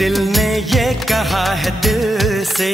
दिल ने ये कहा है दिल से।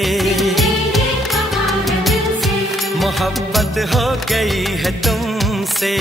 मोहब्बत हो गई है तुमसे।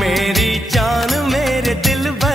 मेरी जान मेरे दिल बन